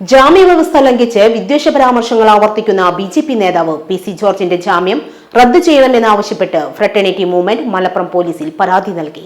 ജാമ്യവ്യവസ്ഥ ലംഘിച്ച് വിദ്വേഷ പരാമർശങ്ങൾ ആവർത്തിക്കുന്ന ബി ജെ പി നേതാവ് പി സി ജോർജിന്റെ ജാമ്യം റദ്ദു ചെയ്യണമെന്നാവശ്യപ്പെട്ട് ഫ്രട്ടേണിറ്റി മൂവ്മെന്റ് മലപ്പുറം പോലീസിൽ പരാതി നൽകി.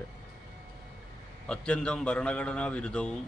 അത്യന്തം ഭരണഘടനാ വിരുദ്ധവും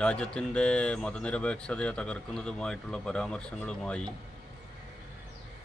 രാജ്യത്തിന്റെ മതനിരപേക്ഷതയെ തകർക്കുന്നതുമായിട്ടുള്ള പരാമർശങ്ങളുമായി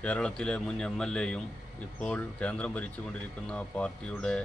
കേരളത്തിലെ മുൻ എം എൽ എയും ഇപ്പോൾ കേന്ദ്രം ഭരിച്ചുകൊണ്ടിരിക്കുന്ന പാർട്ടിയുടെ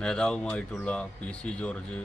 നേതാവുമായിട്ടുള്ള പി സി ജോർജ്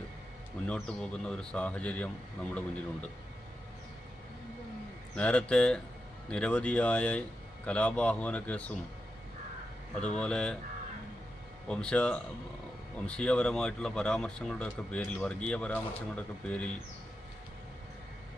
മുന്നോട്ട് പോകുന്ന ഒരു സാഹചര്യം നമ്മുടെ മുന്നിലുണ്ട്. നേരത്തെ നിരവധിയായ കലാപാഹ്വാന കേസും അതുപോലെ വംശ വംശീയപരമായിട്ടുള്ള പരാമർശങ്ങളുടെയൊക്കെ പേരിൽ വർഗീയ പരാമർശങ്ങളുടെയൊക്കെ പേരിൽ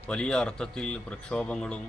വലിയ അർത്ഥത്തിൽ പ്രക്ഷോഭങ്ങളും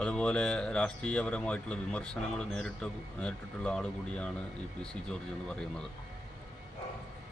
അതുപോലെ രാഷ്ട്രീയപരമായിട്ടുള്ള വിമർശനങ്ങൾ നേരിട്ട് നേരിട്ടിട്ടുള്ള ആൾ കൂടിയാണ് ഈ പി സി ജോർജ് എന്ന് പറയുന്നത്.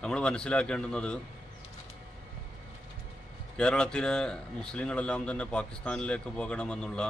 നമ്മൾ മനസ്സിലാക്കേണ്ടുന്നത് കേരളത്തിലെ മുസ്ലിങ്ങളെല്ലാം തന്നെ പാകിസ്ഥാനിലേക്ക് പോകണമെന്നുള്ള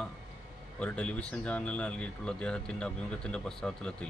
ഒരു ടെലിവിഷൻ ചാനലിന് നൽകിയിട്ടുള്ള അദ്ദേഹത്തിന്റെ അഭിമുഖത്തിന്റെ പശ്ചാത്തലത്തിൽ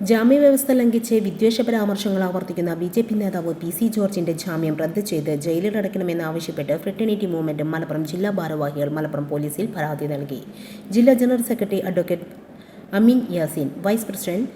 ജാമ്യവ്യവസ്ഥ ലംഘിച്ച് വിദ്വേഷ പരാമർശങ്ങൾ ആവർത്തിക്കുന്ന ബി ജെ പി നേതാവ് പി സി ജോർജിന്റെ ജാമ്യം റദ്ദു ചെയ്ത് ജയിലിലടക്കണമെന്നാവശ്യപ്പെട്ട് ഫ്രട്ടേണിറ്റി മൂവ്മെന്റ് മലപ്പുറം ജില്ലാ ഭാരവാഹികൾ മലപ്പുറം പോലീസിൽ പരാതി നൽകി. ജില്ലാ general secretary advocate Ameen Yasin vice president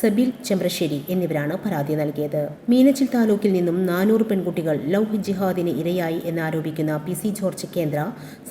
Sabeel Chembrasseri എന്നിവരാണ് പരാതി നൽകിയത്. മീനച്ചിൽ താലൂക്കിൽ നിന്നും നാനൂറ് പെൺകുട്ടികൾ ലവ് ജിഹാദിന് ഇരയായി എന്നാരോപിക്കുന്ന പി സി ജോർജ് കേന്ദ്ര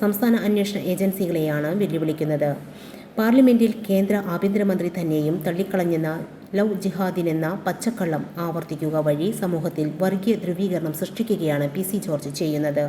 സംസ്ഥാന അന്വേഷണ ഏജൻസികളെയാണ് വെല്ലുവിളിക്കുന്നത്. പാർലമെന്റിൽ കേന്ദ്ര ആഭ്യന്തരമന്ത്രി തന്നെയും തള്ളിക്കളഞ്ഞെന്ന ലവ് ജിഹാദിനെന്ന പച്ചക്കള്ളം ആവർത്തിക്കുക വഴി സമൂഹത്തിൽ വർഗീയ ധ്രുവീകരണം സൃഷ്ടിക്കുകയാണ് പി സി ജോർജ് ചെയ്യുന്നത്.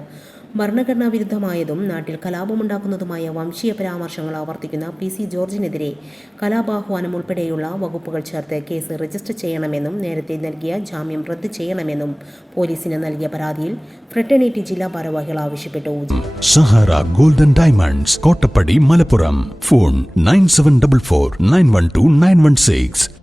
ഭരണഘടനാ വിരുദ്ധമായതും നാട്ടിൽ കലാപമുണ്ടാക്കുന്നതുമായ വംശീയ പരാമർശങ്ങൾ ആവർത്തിക്കുന്ന പി സി ജോർജിനെതിരെ കലാപാഹ്വാനം ഉൾപ്പെടെയുള്ള വകുപ്പുകൾ ചേർത്ത് കേസ് രജിസ്റ്റർ ചെയ്യണമെന്നും നേരത്തെ നൽകിയ ജാമ്യം റദ്ദ് ചെയ്യണമെന്നും പോലീസിന് നൽകിയ പരാതിയിൽ ഫ്രട്ടേണിറ്റി ജില്ലാ ഭാരവാഹികൾ ആവശ്യപ്പെട്ടു. Sahara golden diamonds Kottappadi Malappuram. Phone nine seven double four nine one two nine one six.